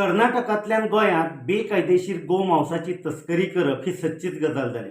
कर्नाटकांतल्यान गोंयांत बेकायदेशीर गोमांसाची तस्करी करप ही सच्चीच गजाल जाली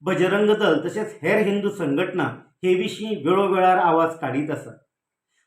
बजरंग दल तशेंच हेर हिंदू संघटना हे विशीं वेळोवेळार आवाज काडीत आसा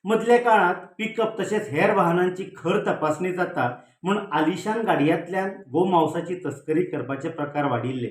मदल्या काळात पिकअप तशेंच हेर वाहनांची खर तपासणी जाता म्हूण आलिशान गाडयांतल्यान गोमांसाची तस्करी करपाचे प्रकार वाडिल्ले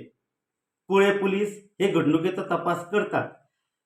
कुळे पुलीस हे घडणुकेचो तपास करतात.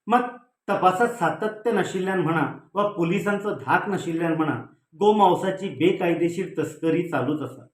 मात तपासात सातत्य नाशिल्ल्यान म्हणा वा पुलिसांचो धाक नाशिल्ल्यान म्हणा गोमांसाची बेकायदेशीर तस्करी चालूच आसा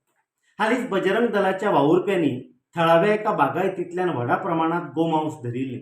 हालींच बजरंग दलाच्या वावुरप्यांनी थळाव्या एका बागायतींतल्यान व्हडा प्रमाणात गोमांस धरिल्ले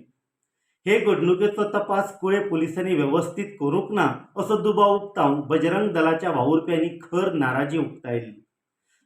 हे घडणुकेचो तपास कुळे पुलिसांनी वेवस्थीत करूंक ना असो दुबाव उक्तावन बजरंग दलाच्या वावुरप्यांनी खर नाराजी उक्तायली.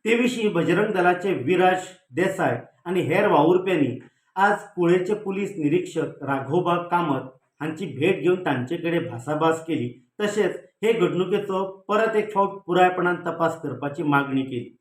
ते विशीं बजरंग दलाचे विराज देसाय आनी हेर वावुरप्यांनी आज कुळेचे पुलीस निरीक्षक राघोबा कामत हांची भेट घेवन तांचे कडेन भासाभास केली. तशेंच हे घडणुकेचो परत एक फावट पुरायपणान तपास करपाची मागणी केली.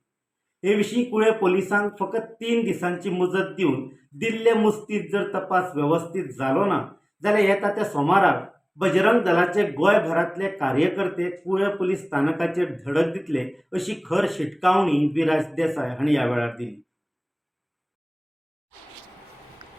हे विशीं कुळे पोलिसांक फकत तीन दिसांची मुजत दिवन दिल्ले मुस्तीत जर तपास वेवस्थीत जालो ना जाल्यार येता त्या सोमाराक बजरंग दलाचे गोंयभरांतले कार्यकर्ते कुळे पुलीस स्थानकाचेर धडक दितले अशी खर शिटकावणी विराज देसाय हांणी ह्या वेळार दिली.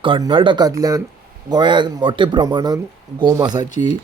कर्नाटकांतल्यान गोंयांत मोठ्या प्रमाणान गोमासाची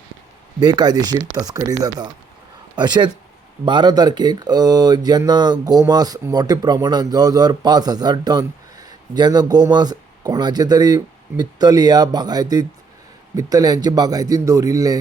बेकायदेशीर तस्करी जाता. अशेंच बारा तारखेक जेन्ना गोमांस मोठ्या प्रमाणान जवळ जवळ पांच हजार टन जेन्ना गोमांस कोणाचे तरी मित्तल ह्या बागायतींत मित्तल यांच्या बागायतींत दवरिल्लें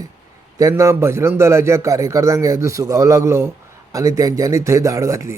तेन्ना बजरंग दलाच्या कार्यकर्त्यांक हेजो सुगाव लागलो आनी तेंच्यांनी थंय धाड घातली.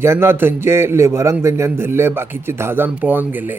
जेन्ना थंयचे लेबरांक तेंच्यांनी धरले बाकीचे धा जाण पळोवन गेले.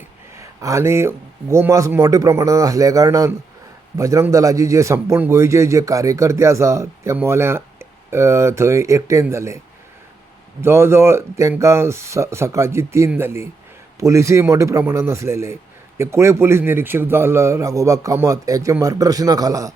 आनी गोमांस मोठ्या प्रमाणान आसल्या कारणान बजरंग दलाचे जे संपूर्ण गोंयचे जे कार्यकर्ते आसा ते मोल्या थंय एकटेन जाले. जवळ जवळ तांकां स सकाळची तीन जाली. पुलिसूय मोठ्या प्रमाणान आसलेले एकूळे पुलीस निरीक्षक जो आसलो राघोबा कामत हेच्या मार्गदर्शना खाला.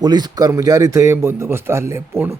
पुलीस कर्मचारी थंय बंदोबस्त आसले. पूण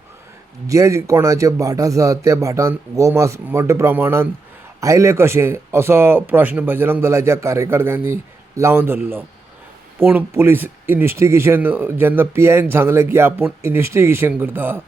जे कोणाचे भाट आसा त्या भाटान गोमास मोठ्या प्रमाणान आयले कशें असो प्रश्न बजरंग दलाच्या कार्यकर्त्यांनी लावन धरलो. पूण पुलीस इन्वेस्टिगेशन जेन्ना पी आयन सांगलें की आपूण इन्वेस्टिगेशन करता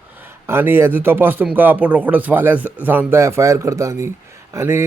आनी हेजो तपास तुमकां आपूण रोखडोच फाल्यां सांगता एफ आय आर करता न्ही आनी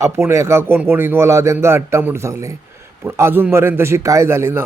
आपूण हेका कोण कोण इनवॉल्व आहा तेंकां हाडटा म्हूण सांगलें. पूण आजून मेरेन तशी कांय जाली ना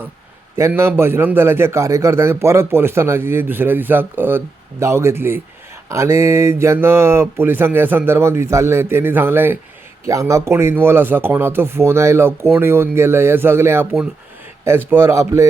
तेन्ना बजरंग दलाच्या कार्यकर्त्यांनी परत पोलीस दुसऱ्या दिसाक धाव धांव घेतली. आनी जेन्ना पुलिसांक ह्या संदर्भांत विचारलें तेणी सांगलें की हांगा कोण इनवॉल्व आसा कोणाचो फोन आयलो कोण येवन गेले हें सगलें आपूण एज पर आपले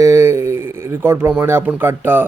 रिकॉर्ड प्रमाणे आपूण काडटा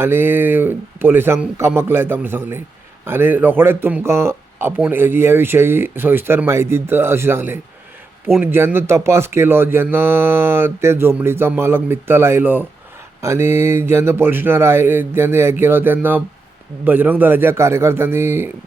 आनी पोलिसांक कामाक लायता म्हणून सांगलें. आनी रोखडेंच तुमकां आपूण हेजी ह्या विशयी सविस्तर म्हायती दिता अशें सांगलें. पूण जेन्ना तपास केलो जेन्ना ते जोमणीचो मालक मित्तल आयलो आनी जेन्ना पोलिशनर आय जेन्ना हें केलो तेन्ना बजरंग दलाच्या कार्यकर्त्यांनी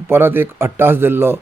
परत एक अट्टास धरलो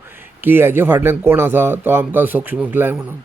की हेजे फाटल्यान कोण आसा तो आमकां सोक्षमूक लाय म्हणून.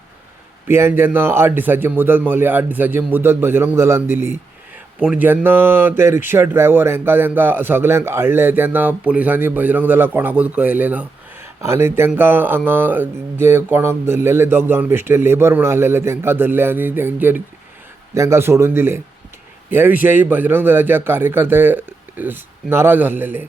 पी एन जेन्ना आठ दिसाची मुदत मागली आठ दिसाची मुदत बजरंग दलान दिली. पूण जेन्ना ते रिक्षा ड्रायव्हर हांकां तांकां सगल्यांक हाडले तेन्ना पुलिसांनी बजरंग दलाक कोणाकूच कळयलें ना. आनी तांकां हांगा जे कोणाक धरलेले दोग जावन बेश्टे लेबर म्हण आसलेले तांकां धरले आनी तेंचेर तांकां सोडून दिले. हे विशयी बजरंग दलाच्या कार्यकर्ते नाराज आसलेले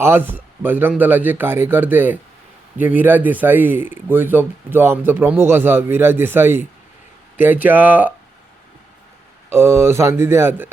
आज बजरंग दलाचे कार्यकर्ते जे विराज देसाई गोंयचो जो आमचो प्रमुख आसा विराज देसाई तेच्या अ,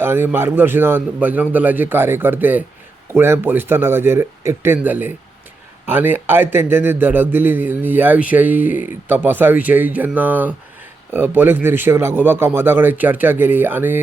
आनी मार्गदर्शनान बजरंग दलाचे कार्यकर्ते कुळ्या पोलीस स्थानकाचेर एकटेन जाले. आनी आयज तेंच्यांनी धडक दिली आनी ह्या विशयी तपासा विशयी जेन्ना पोलीस निरीक्षक राघोबा कामता कडेन चर्चा केली आनी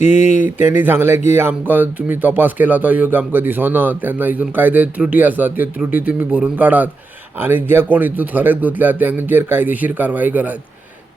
ती त्यांनी सांगलें की आमकां तुमी तपास केला तो योग्य आमकां दिसना. तेन्ना हितून कायदे त्रुटी आसा त्यो त्रुटी तुमी भरून काडात आनी जे कोण हितून खरेंच गुंतल्या तेंचेर कायदेशीर कारवाई करात.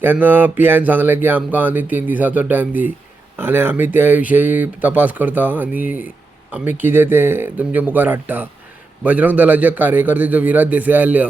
तेन्ना पी आयन सांगलें की आमकां आनी तीन दिसाचो टायम दी. आनी आमी ते विशयी तपास करता आनी आमी कितें तें तुमचे मुखार हाडटा. बजरंग दलाचे कार्यकर्ते जो विराज देसाय आसले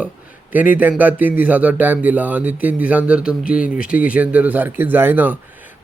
तेणी तांकां तीन दिसाचो टायम दिला. आनी तीन दिसान जर तुमची इन्वेस्टिगेशन जर सारकी जायना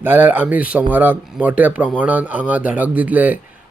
जाल्यार आमी सोमाराक मोठ्या प्रमाणान हांगा धडक दितले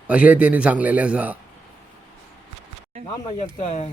अशेंय तेणी सांगलेलें आसा. नाम नहीं जानता है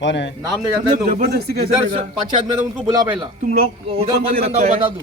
कौन है नाम नहीं जानता तुम जबरदस्ती कैसे इधर देगा? पाँच छह आदमी थे उनको बुला पहला. तुम लोग इधर ओपन कौन नहीं बंदा रखता वो बता दो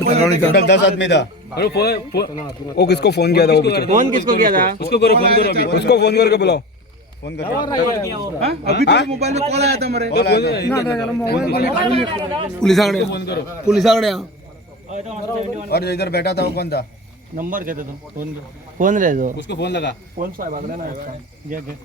टोटल दस आदमी था. वो किसको फोन किया था वो फोन किसको किया था? उसको करो फोन करो अभी। उसको फोन करके बुलाओ। फोन कर हाँ? अभी तो मोबाइल में कॉल आया था मेरे पोलिसांकडे पोलिसांकडे या. और जो इधर बैठा था वो कौन था? नंबर कहते तो फ़ोन फ़ोन रहे दो। उसको फ़ोन लगा।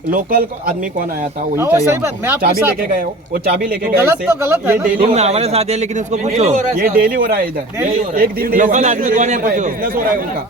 लोकल आदमी कौन आया था? वही चाहिए चाबी लेके गए वो चाबी लेके गए गलत तो गलत है ये डेली तुम हो रहा हमारे साथ है लेकिन इसको पूछो। ये डेली हो रहा है इधर। एक दिन लोकल आदमी कौन है पूछो। बिज़नेस हो रहा है उनका।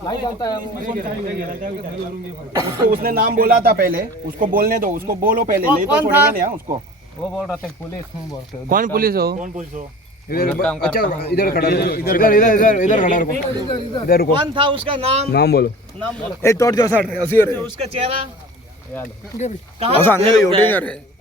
उसको उसने नाम बोला था पहले। उसको बोलने दो। उसको बोलो पहले। नहीं तो छोड़ेंगे नहीं हाँ, उसको। वो बोल रहा था पुलिस कौन पुलिस हो? कौन पुलिस हो? अच्छा इधर खड़ा रहो. इधर इधर इधर इधर खड़ा रुको। इधर रुको। कौन था उसका नाम। नाम बोलो। नाम बोलो। ए जो रे उसका चेहरा? रे।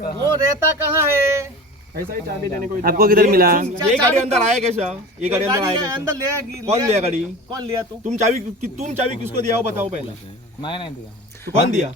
वो रहता कहाँ है? ऐसा ही चाबी देने को आपको किधर मिला? ये गाड़ी अंदर आया कैसा? ये गाड़ी अंदर आया अंदर लिया कौन लिया गाड़ी? कौन लिया तू? तुम चाबी कि- तुम चाबी किसको दिया हो बताओ पहले। मैं नहीं दिया। तो कौन दिया?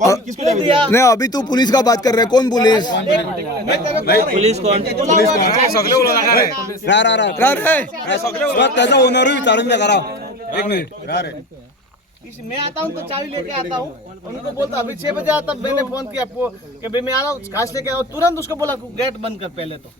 नाही अभी तू पुलिस का बात कर रहे कौन पुलिस पुलिस कौन रा रा रा रा रे त्याचा ओनर विचारून द्या करा एक मिनिट रा रे मैं आता हूँ तो चाबी लेके आता हूँ उनको बोलता अभी छह बजे आता मैंने फ़ोन किया कि मैं आ रहा हूँ घास लेके आओ तुरंत उसको बोला गेट बंद कर पहले तो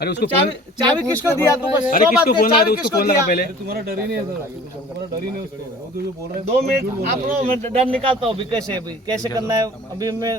अरे उसको चाबी चाबी किसको दिया तू बस अरे किसको फ़ोन लगा उसको फ़ोन लगा पहले तुम्हारा डर ही नहीं है तुम्हारा डर ही नहीं उसको दो मिनट आप लोग मैं डर निकालता हूँ अभी कैसे अभी कैसे करना है अभी मैं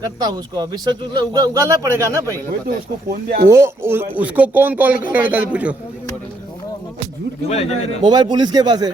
करता हूँ उसको अभी सच उगला- उगा- पड़ेगा ना भाई तो उसको फ़ोन दिया वो उसको कौन कॉल कर रहा था पूछो मोबाइल पुलिस के पास है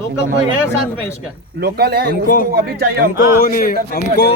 लोकल है साथ में इसका लोकल है हमको अभी चाहिए हमको हाँ, वो नहीं हमको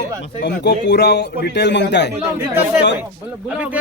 हमको पूरा डिटेल माँगता है।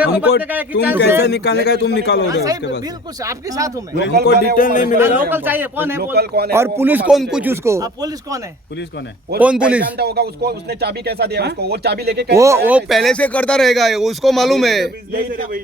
हमको तुम कैसे निकालने का तुम निकालो उधर उसके बिल्कुल आपके साथ हूँ हमको डिटेल नहीं मिलेगा। लोकल चाहिए कौन है लोकल कौन है? और पुलिस कौन कुछ उसको? हाँ, पुलिस कौन है? पुलिस कौन है? कौन पुलिस? होगा उसको उसने चाबी कैसा दिया उसको? वो चाबी लेके वो वो पहले से करता रहेगा उसको मालूम है।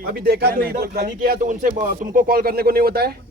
अभी देखा तो इधर खाली किया तो उनसे तुमको कॉल करने को नहीं होता है?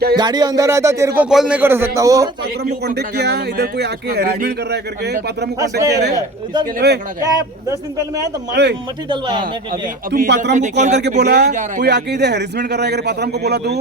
गाड़ी अंदर आता तेरे को कॉल नहीं कर सकता वो। पात्रा में कांटेक्ट किया इधर कोई आके अरेंजमेंट कर रहा है करके पात्रा में कॉन्टेक्ट कांटेक्ट किया रे क्या है, दस दिन पहले मैं आया तो मट्टी डलवाया गया। तुम पात्रा को कॉल करके बोला कोई आके इधर हेरेसमेंट कर रहा है पात्रा पात्राम को बोला तू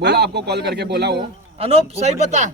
बोला आपको कॉल करके बोला वो। अनूप सही बता।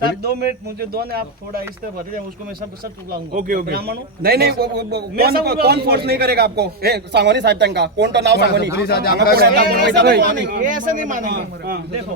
सर दो मिनट मुझे दो ने आप थोड़ा इस तरफ हटे जाए उसको मैं सब सब चुकलाऊंगा ओके, ओके. ब्राह्मण हूँ। नाही नाही वो- वो- वो- मैं कोण सब कोण उगा- फोर्स नाही करेगा आपको? हे सांगोनी साहेब त्यांका कोण तो नाव सांगोनी। पोलीस आधी सांगा अंगावर कोण येतात. आहे, कोण ऐसा आहे, नहीं कोण आहे. मानेंगे। ये ऐसे नहीं मानेंगे देखो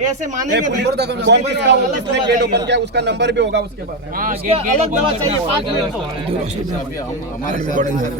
ये ऐसे हे मानेंगे पुलिस नहीं। कौन किसका वो किसने गेट ओपन किया? उसका नंबर भी होगा उसके पास। उसको अलग दवा चाहिए पाँच मिनट को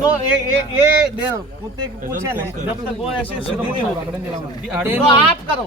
तो ये ये ये दे कुत्ते की पूछे ना जब तक वो ऐसे शुद्धि नहीं होगी। तो आप करो।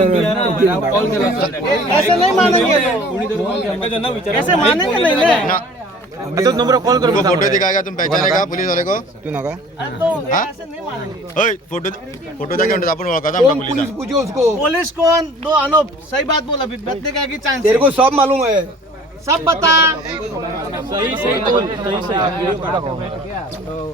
ये- ऐसे नहीं मानेंगे तो। ऐसे मानेंगे नहीं ना। नंबर कॉल कर फ़ोटो दिखाएगा तुम पहचानेगा पुलिस वाले को? तो ये ऐसे नहीं मानेंगे। ओय फ़ोटो फ़ोटो म्हणतात आपण ओळखा कौन आमचा पुलिस पूछो उसको? पुलिस कौन दो अनूप सही बात बोला अभी बदले का की चांस तेरे को सब मालूम है। सब बता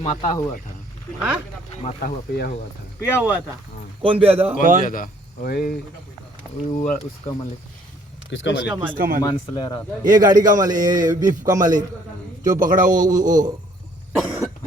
माता हुआ था। हाँ? माता हुआ पिया हुआ था। पिया हुआ था। कौन पिया था? कौन दिया था? वही वो- उसका मालिक। किसका मालिक? मालिक? मांस ले रहा था ये गाड़ी का मालिक ये बीफ का मालिक जो पकड़ा वो वो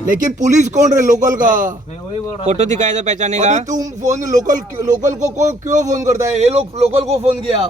लेकिन पुलिस कौन रहे लोकल का? मैं वही बोल रहा फ़ोटो दिखाया था पहचाने अभी तुम फ़ोन लोकल लोकल को को क्यों फ़ोन करता है? ये लोग लोकल को फ़ोन किया।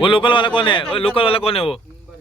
वो लोकल वाला कौन है? वो लोकल वाला कौन है वो?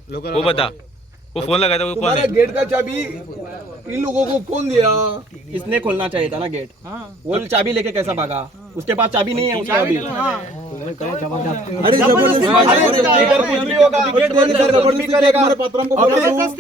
लोकल वो बता। वो फ़ोन लगाया था वो कौन तुम्हारा है? गेट का चाबी इन लोगों को कौन दिया? इसने खोलना चाहिए था ना गेट वो चाबी लेके कैसा भागा? उसके पास चाबी नहीं है उसका अभी। अरे ज़बरदस्ती?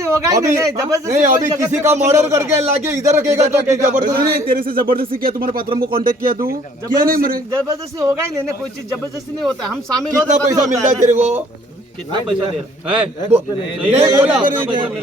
होगा। अभी ही नहीं, किसी का मर्डर करके लाके इधर रखेगा तो ज़बरदस्ती नहीं तेरे से ज़बरदस्ती किया तुम्हारे पात्राम को कांटेक्ट किया तू। किया नहीं मेरे ज़बरदस्ती होगा ही नहीं कोई चीज़ ज़बरदस्ती नहीं होता हम शामिल कितना पैसा होता मिलता है है। तेरे को? कितना पैसा दे रहा नहीं बोला।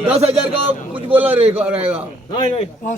दस हज़ार का कुछ बोला रहेगा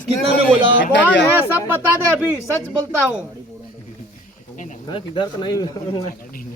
कितना में बोला? कौन है? सब बता दे अभी सच बोलता हूँ।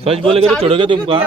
सच बोलेगा तो छोड़ोगे तुमको अरे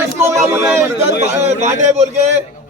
किसको मालूम है? इधर बा- बाटे बोल के।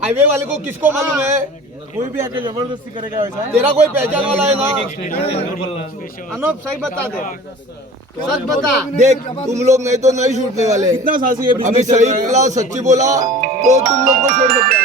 हाईवे वाले को किसको मालूम है? कोई भी आके ज़बरदस्ती करेगा वैसा। तेरा कोई पहचान वाला है ना? अनूप सही बता दे। सच बता। देख तुम लोग नहीं तो नहीं छूटने वाले। कितना साहसी है अभी सही बोला सच्ची बोला तो तुम लोग को छोड़ सकते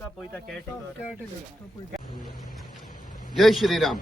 का कोई था जय श्रीराम।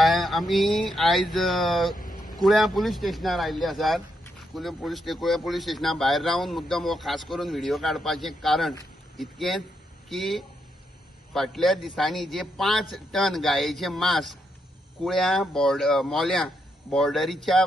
आय- आमी आयज अ, कुळ्या पुलीस स्टेशनार आयिल्ले आसात. कुळ्या पुलीस स्टे- कुळ्या पुलीस स्टेशना भायर रावन मुद्दम हो खास करून व्हिडिओ काडपाचें कारण इतकेंच की फाटल्या दिसांनी जे पांच टन गायेचे मांस कुळ्या बॉर्ड मोल्या बॉर्डरीच्या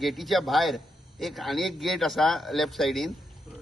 गेटीच्या भायर एक आनी एक गेट आसा लेफ्ट सायडीन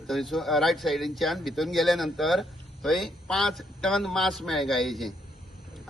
थंयसर रायट सायडीनच्यान भितून गेल्या नंतर थंय पांच टन मास मेळ्ळे गायेचें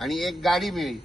आनी एक गाडी मेळ्ळी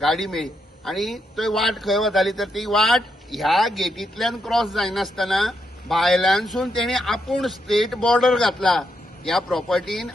गाडी मेळ्ळी आनी थंय वाट खंय वताली तर ती वाट ह्या गेटींतल्यान क्रॉस जायनासतना भायल्यानसून तेणी आपूण स्टेट बॉर्डर घातला. ह्या प्रॉपर्टीन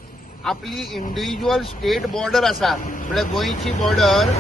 आपली इंडिव्हिज्युअल स्टेट बॉर्डर आसा म्हळ्यार गोंयची बॉर्डर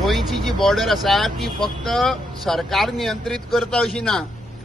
गोंयची जी बॉर्डर आसा ती फक्त सरकार नियंत्रीत करता अशी ना.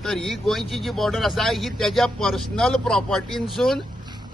तर ही गोंयची जी बॉर्डर आसा ही त्याच्या पर्सनल प्रॉपर्टीनसून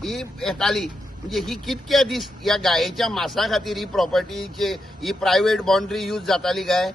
ही येताली. म्हणजे ही कितके दीस ह्या गायेच्या मांसा खातीर ही प्रॉपर्टीचे ही प्रायव्हेट बाउंड्री यूज जाताली काय?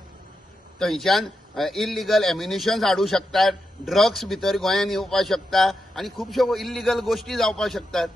थंयच्यान इल्लिगल एम्युनिशन्स हाडूं शकतात ड्रग्स भितर गोंयांत येवपाक शकता आनी खुबश्यो इल्लिगल गोश्टी जावपाक शकतात.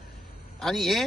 आनी हे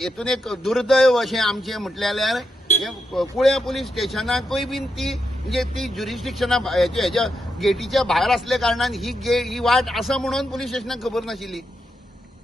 हेतून एक दुर्दैव अशें आमचें म्हटलें जाल्यार हे कुळ्या पुलीस स्टेशनाकूय बीन ती म्हणजे ती ज्युरिस्डिक्शना हेच्या हेज्या गेटीच्या भायर असल्या कारणान ही गे ही वाट आसा म्हणून पुलीस स्टेशनाक खबर नाशिल्ली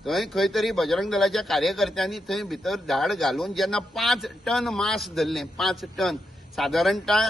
थंय खंय तरी बजरंग दलाच्या कार्यकर्त्यांनी थंय भितर धाड घालून जेन्ना पांच टन मांस धरलें. पांच टन. सादारणता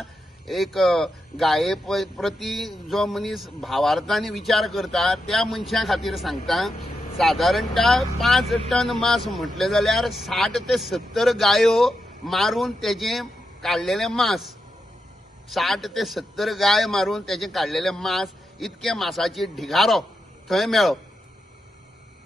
एक गाये प्रती जो मनीस भावार्थांनी विचार करता त्या मनशा खातीर सांगता सादारणता पांच टन मांस म्हटलें जाल्यार साठ ते सत्तर गायो मारून तेजें काडलेलें मांस साठ ते सत्तर गाय मारून तेजें काढलेले मांस इतके मासाची ढिगारो थंय मेळ्ळो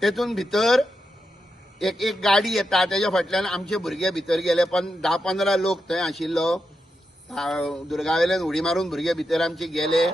तेतून भितर एक एक गाडी येता तेज्या फाटल्यान आमचे भुरगे भितर गेले पण धा पंदरा लोक थंय आशिल्लो. दुर्गावेल्यान उडी मारून भुरगे भितर आमचे गेले.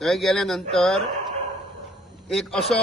थंय गेले नंतर एक असो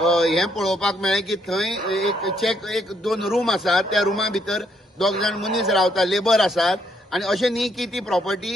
हें पळोवपाक मेळ्ळें की थंय एक चेक एक दोन रूम आसात. त्या रुमा भितर दोग जाण मनीस रावता लेबर आसात. आनी अशें न्ही की ती प्रॉपर्टी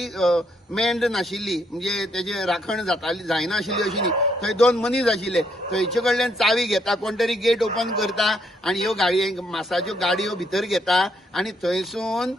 मेंड नाशिल्ली म्हणजे तेजे राखण जाताली जायना आशिल्ली अशी न्ही. थंय दोन मनीस आशिल्ले. थंयचे कडल्यान चावी घेता कोण तरी गेट ओपन करता आनी ह्यो गाडये मासाच्यो गाडयो भितर घेता आनी थंयसून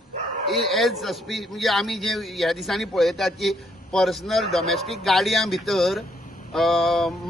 एज सस्पी म्हणजे आमी जे ह्या दिसांनी पळयतात की पर्सनल डोमेस्टीक गाडयां भितर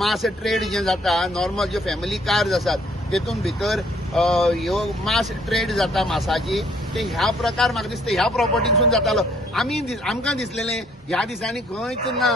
मास ट्रेड जें जाता नॉर्मल ज्यो फॅमिली कार्स आसात तेतून भितर ह्यो मास ट्रेड जाता मासाची. ते ह्या प्रकार म्हाका दिसता ह्या प्रॉपर्टीसून जातालो आमी दिस- आमकां दिसलेलें ह्या दिसांनी खंयच ना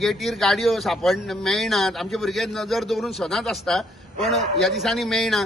गेटीर गाडयो सापड मेळनात. आमचे भुरगे नजर दवरून सदांच आसता पण ह्या दिसांनी मेळना.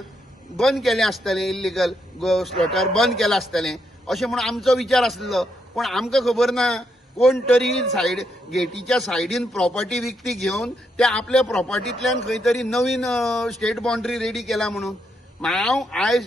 बंद केलें आसतलें इल्लिगल गो स्लॉटर बंद केलां आसतलें. अशें म्हणून आमचो विचार आसलो पूण आमकां खबर ना कोण तरी सायड गेटीच्या सायडीन प्रॉपर्टी विकती घेवन ते आपल्या प्रॉपर्टींतल्यान खंय तरी नवीन स्टेट बाउंड्री रेडी केला म्हणून. हांव आयज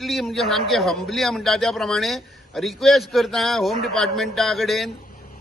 स्ट्रिक्टली म्हणजे सामकी हंबली म्हणटा त्या प्रमाणे रिक्वेस्ट करता होम डिपार्टमेंटा कडेन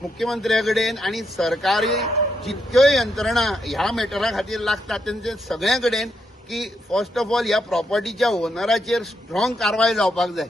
मुख्यमंत्र्या कडेन आनी सरकारी जितक्यो यंत्रणा ह्या मॅटरा खातीर लागतात तेंचे सगळ्या कडेन की फर्स्ट ऑफ ऑल ह्या प्रॉपर्टीच्या ओनराचेर स्ट्रॉंग कारवाय जावपाक जाय.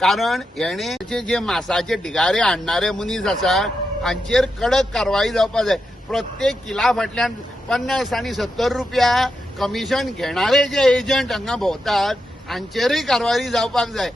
कारण हेणे जे जे मासाचे ढिगारे हाडणारे मनीस आसा हांचेर कडक कारवाई जावपाक जाय. प्रत्येक किला फाटल्यान पन्नास आनी सत्तर रुपया कमिशन घेणारे जे एजंट हांगा भोंवतात हांचेरूय कारवाई जावपाक जाय.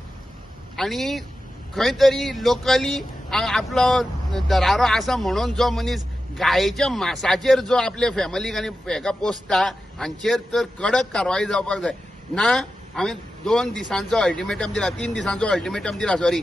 आनी खंय तरी लोकली आपलो दरारो आसा म्हणून जो मनीस गायेच्या मांसाचेर जो आपले फॅमिलीक आनी हेका पोसता हांचेर तर कडक कारवाई जावपाक जाय. ना हांवें दोन दिसांचो अल्टिमेटम दिला तीन दिसांचो अल्टिमेटम दिला सॉरी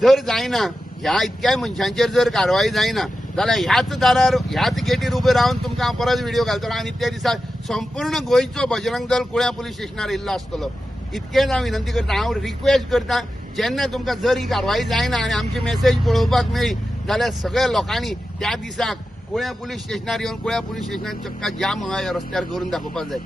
जर जायना ह्या इतक्याय मनशांचेर जर कारवाई जायना जाल्यार ह्याच दारार ह्याच गेटीर उबे रावन तुमकां हांव परत व्हिडिओ घालतलो. आनी त्या दिसा संपूर्ण गोंयचो बजरंग दल कुळ्या पुलीस स्टेशनार येयल्लो आसतलो. इतकेंच हांव विनंती करता. हांव रिक्वेस्ट करता जेन्ना तुमकां जर ही कारवाई जायना आनी आमची मेसेज पळोवपाक मेळ्ळी जाल्यार सगळ्या लोकांनी त्या दिसाक कुळ्या पुलीस स्टेशनार येवन कुळ्या पुलीस स्टेशनान चक्का जाम हांगा रस्त्यार करून दाखोवपाक जाय.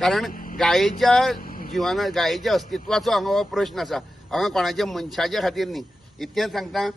कारण गायेच्या जिवाना गायेच्या अस्तित्वाचो हांगा हो प्रश्न आसा. हांगा कोणाच्या मनशाच्या खातीर न्ही. इतकेंच सांगता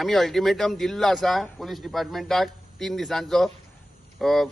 आमी अल्टिमेटम दिल्लो आसा पुलीस डिपार्टमेंटाक तीन दिसांचो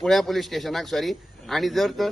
कुळ्या पुलीस स्टेशनाक सॉरी आनी जर तर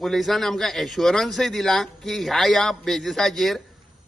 पुलिसान आमकां एश्युरन्सय दिला की ह्या ह्या बेजिसाचेर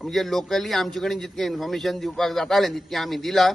म्हणजे लोकली आमचे कडेन जितकें इन्फॉर्मेशन दिवपाक जातालें तितकें आमी दिला.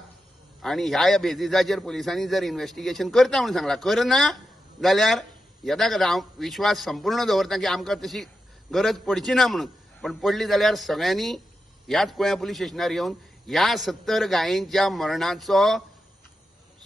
आनी ह्या ह्या बेजिसाचेर पुलिसांनी जर इन्व्हेस्टिगेशन करता म्हणून सांगला करना जाल्यार येदा हांव विश्वास संपूर्ण दवरता की आमकां तशी गरज पडची ना म्हणून. पण पडली जाल्यार सगळ्यांनी ह्याच गोंया पुलीस स्टेशनार येवन ह्या सत्तर गायेंच्या मरणाचो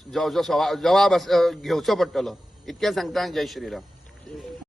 जो जो जवाब घेवचो पडटलो. इतकें सांगता जय श्रीराम.